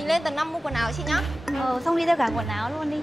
Mình lên tầng 5 mua quần áo chị nhá. Ờ xong đi ra cả quần áo luôn đi.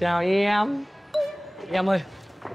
Chào em. Em ơi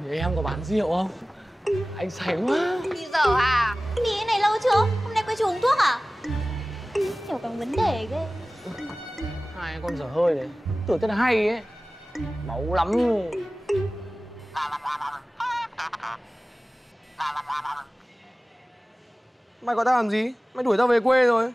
Nhà em có bán rượu không? Anh say quá. Đi giờ à? Đi cái này lâu chưa? Hôm nay quay trường uống thuốc à? Hiểu cả vấn đề ghê. Hai con dở hơi đấy. Tưởng rất là hay ấy. Máu lắm Mày gọi tao làm gì? Mày đuổi tao về quê rồi.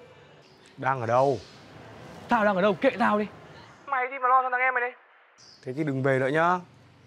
Đang ở đâu? Tao đang ở đâu? Kệ tao đi. Mày đi mà lo cho thằng em mày đi. Thế thì đừng về nữa nhá.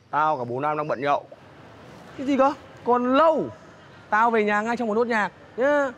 Tao cả bố Nam đang bận nhậu. Cái gì cơ? Còn lâu. Tao về nhà ngay trong một nốt nhạc nhá.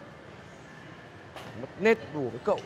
Mất nết đủ với cậu.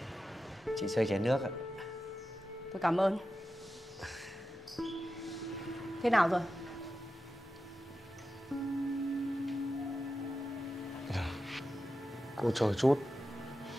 Chị xây chén nước ạ. Tôi cảm ơn. Thế nào rồi? Cô chờ chút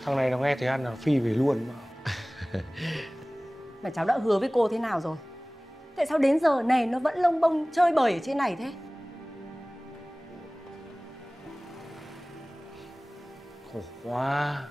Thằng này nó nghe thấy ăn là phi về luôn mà. Mà cháu đã hứa với cô thế nào rồi? Tại sao đến giờ này nó vẫn lông bông chơi bời ở trên này thế? Khổ quá.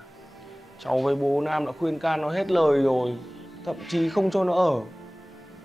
Cháu với bố Nam đã khuyên can nó hết lời rồi Thậm chí không cho nó ở.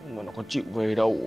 Mà nó có chịu về đâu.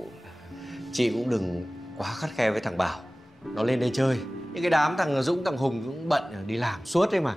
Chị cũng đừng quá khắt khe với thằng Bảo. Nó lên đây chơi Những cái đám thằng Dũng, thằng Hùng cũng bận đi làm suốt đấy mà.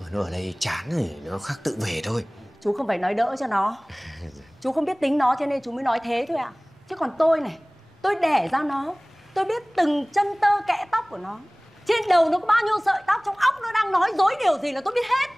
Mà nó ở đây chán thì nó khắc tự về thôi. Chú không phải nói đỡ cho nó. Chú không biết tính nó cho nên chú mới nói thế thôi ạ. Chứ còn tôi này Tôi đẻ ra nó Tôi biết từng chân tơ kẽ tóc của nó. Trên đầu nó có bao nhiêu sợi tóc Trong óc nó đang nói dối điều gì là tôi biết hết.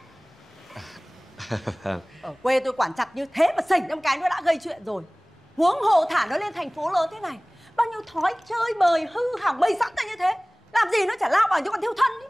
Ở quê tôi quản chặt như thế mà sảnh năm cái nó đã gây chuyện rồi. Huống hồ thả nó lên thành phố lớn thế này Bao nhiêu thói chơi bời hư hỏng bày sẵn ra như thế Làm gì nó chả lao vào cho còn thiêu thân ý.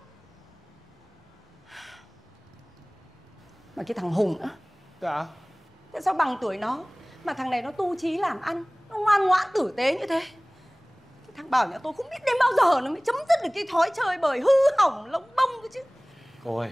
Mà cái thằng Hùng nữa Dạ. Tại sao bằng tuổi nó Mà thằng này nó tu trí làm ăn Nó ngoan ngoãn tử tế như thế? Cái thằng Bảo nhà tôi không biết đến bao giờ Nó mới chấm dứt được cái thói chơi bời hư hỏng lông bông cơ chứ. Cô ơi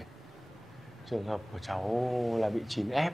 Trường hợp của cháu là bị chín ép.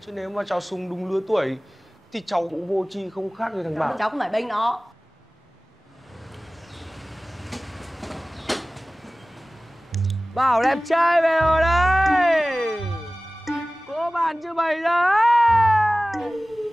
Chứ nếu mà cháu sung đúng lứa tuổi Thì cháu cũng vô tri không khác gì thằng Bảo. Cháu không phải bênh nó Bảo đẹp trai về rồi đây. Cô bạn chưa bày đấy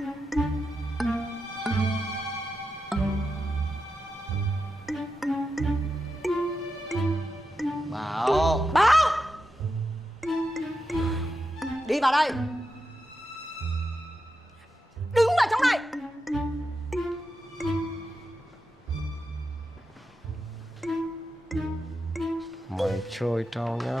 Chơi tao nhá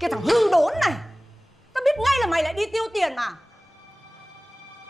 Cái thằng hư đốn này Tao biết ngay là mày lại đi tiêu tiền mà.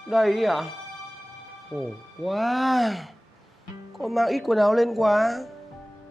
Đây à? Khổ quá. Con mang ít quần áo lên quá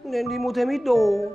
Nên đi mua thêm ít đồ.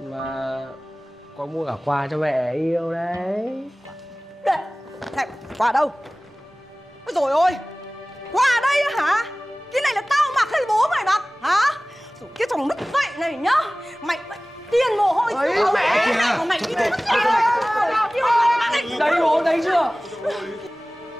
Mà Con mua cả quà cho mẹ yêu đấy. Đây Này, quà đâu? Ôi dồi ôi Quà đây hả? Cái này là tao Mày tiền mồ hôi. Ấy, sữa mẹ. của mày đi Đấy bố thấy chưa?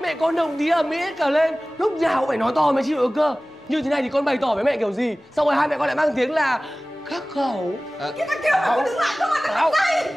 Mẹ con đồng tí ầm ĩ cả lên. Lúc nào cũng phải nói to mới chịu được cơ. Như thế này thì con bày tỏ với mẹ kiểu gì? Xong rồi hai mẹ con lại mang tiếng là khắc khẩu. Cái thằng kia mày đứng lại không mà thằng Tao- dạy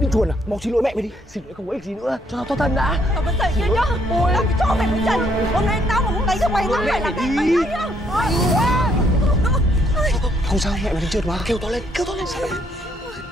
Đi chuồn à, mau xin lỗi mẹ mày đi. Xin lỗi không có ích gì nữa, cho tao thoát thân đã. Tao vẫn dạy kia nhá. Ôi Tao phải cho mày một trận. Hôm nay tao mà không đánh cho mày Tao phải là cái mày đấy nhá. Không sao, mẹ mày đứng trượt mà, kêu to lên, kêu to lên sao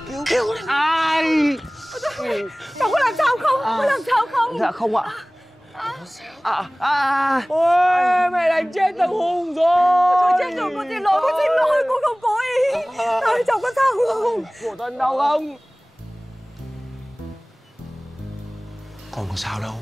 Kêu, kêu lên. Ai? Cháu có làm sao không? Có làm sao không? Dạ không ạ. À, à, ôi, mẹ đánh chết thằng Hùng rồi. Tôi chết rồi, con xin lỗi, con xin lỗi, con không cố ý. Ôi, cháu có sao không? Khổ thân đau không? Còn có sao đâu.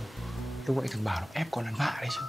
Lúc nãy thằng Bảo nó ép con ăn vạ đấy chứ.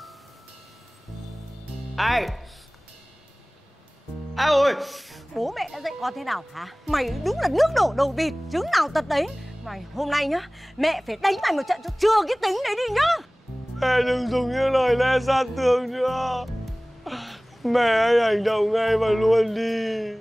Ai Ai ơi Bố mẹ đã dạy con thế nào hả? Mày đúng là nước đổ đầu vịt, trứng nào tật đấy. Mày hôm nay nhá, mẹ phải đánh mày một trận cho chưa cái tính đấy đi nhá. Mẹ đừng dùng những lời lẽ sát thương nữa. Mẹ hãy hành động ngay và luôn đi.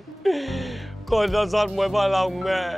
Con ra giọt muối vào lòng mẹ.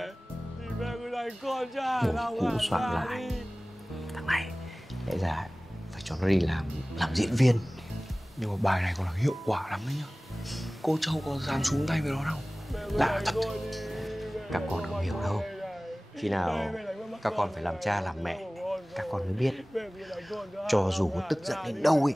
Thì mẹ cứ đánh con cha lòng Cú soạn lại. Thằng này lẽ ra phải cho nó đi làm làm diễn viên. Nhưng mà bài này còn là hiệu quả lắm đấy nhá Cô Châu có dám xuống tay với nó đâu. Lạ thật. Các con không hiểu đâu. Khi nào các con phải làm cha làm mẹ các con mới biết. Cho dù có tức giận đến đâu ấy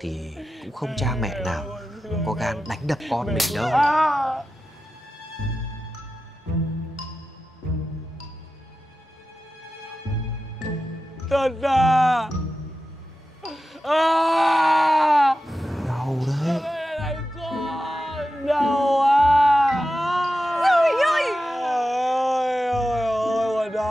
thì cũng không cha mẹ nào có gan đánh đập con mình đâu. Thật à? À! Đau đấy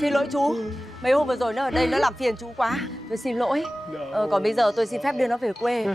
xin lỗi chú. Mấy hôm vừa rồi nó ở đây nó làm phiền chú quá. Tôi xin lỗi. Ờ, Còn bây giờ tôi xin phép đưa nó về quê.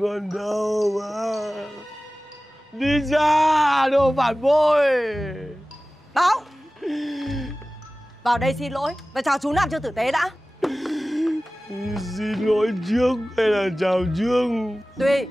Con đau quá. Đi ra đồ phản bội. Báo. Vào đây xin lỗi. Và chào chú Nam cho tử tế đã. Xin lỗi trước hay là chào trước Tùy.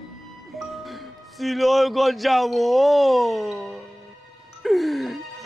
Xin lỗi con chào bố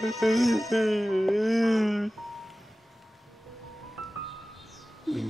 Bình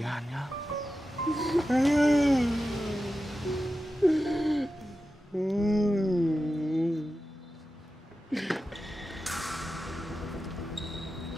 an nhá.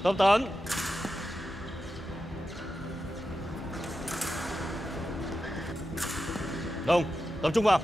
Tâm tấn. Đông, tập trung vào.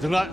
Dừng lại.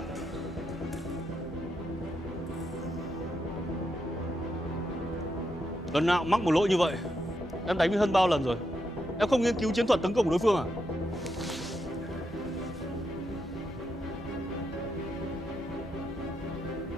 Lần nào mắc một lỗi như vậy Em đánh với Hân bao lần rồi. Em không nghiên cứu chiến thuật tấn công của đối phương à?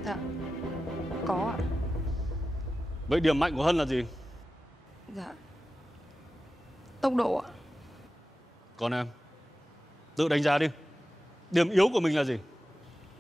Dạ Có ạ. Vậy điểm mạnh của Hân là gì? Dạ Tốc độ ạ. Còn em Tự đánh giá đi. Điểm yếu của mình là gì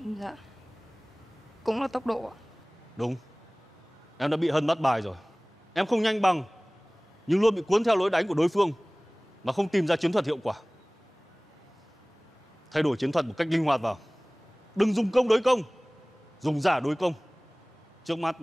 Dạ. Cũng là tốc độ ạ. Đúng. Em đã bị Hân bắt bài rồi. Em không nhanh bằng Nhưng luôn bị cuốn theo lối đánh của đối phương Mà không tìm ra chiến thuật hiệu quả. Thay đổi chiến thuật một cách linh hoạt vào. Đừng dùng công đối công Dùng giả đối công. Trước mắt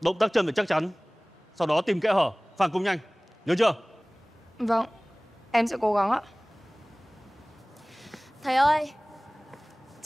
Động tác chân phải chắc chắn. Sau đó tìm kẽ hở Phản công nhanh. Nhớ chưa? Vâng. Em sẽ cố gắng ạ. Thầy ơi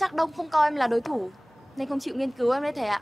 Chắc Đông không coi em là đối thủ. Nên không chịu nghiên cứu em đấy thầy ạ.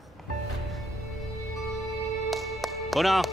Thôi nào?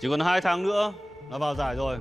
Chỉ còn hai tháng nữa là vào giải rồi.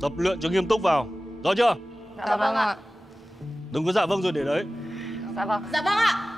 Tập luyện cho nghiêm túc vào. Rõ chưa? Dạ, vâng ạ. Đừng có dạ vâng rồi để đấy. Dạ vâng. Dạ vâng ạ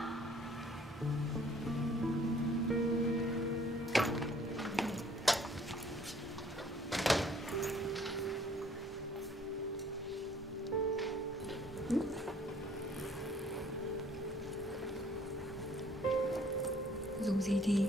Dù gì thì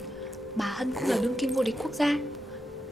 bà Hân cũng là đương kim vô địch quốc gia.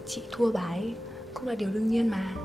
Chị thua bà ấy cũng là điều đương nhiên mà.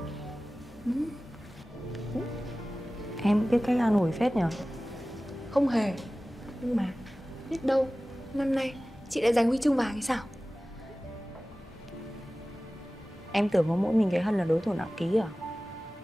Em biết cách an ủi phết nhỉ Không hề. Nhưng mà biết đâu năm nay chị lại giành huy chương vàng hay sao? Em tưởng có mỗi mình cái Hân là đối thủ nặng ký à?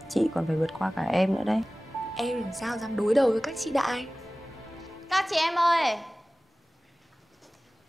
Chị còn phải vượt qua cả em nữa đấy. Em làm sao dám đối đầu với các chị đại? Các chị em ơi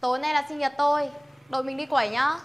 Tối nay là sinh nhật tôi. Đội mình đi quẩy nhá.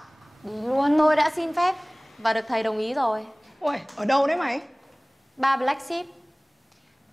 Đi luôn. Tôi đã xin phép Và được thầy đồng ý rồi. Ui, ở đâu đấy mày? Ba Black Sheep.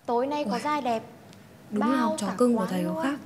Tối nay có giai đẹp. Đúng là Bao học trò cưng của thầy có luôn. khác.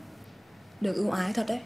Được ưu ái thật đấy.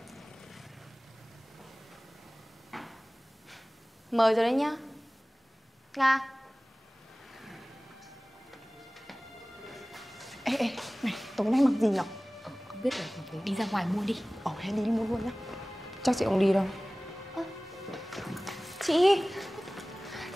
Mời rồi đấy nhá. Nga. Ê, ê, này, tối nay mặc gì nhở? Không biết là đi ra ngoài mua đi. Ồ, hay đi mua luôn nhá. Chắc chị không đi đâu. Chị!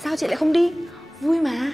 Sao chị lại không đi? Vui mà.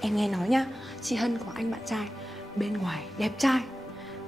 Em nghe nói nhá Chị Hân có anh bạn trai Bên ngoài đẹp trai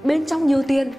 Bên trong nhiều tiền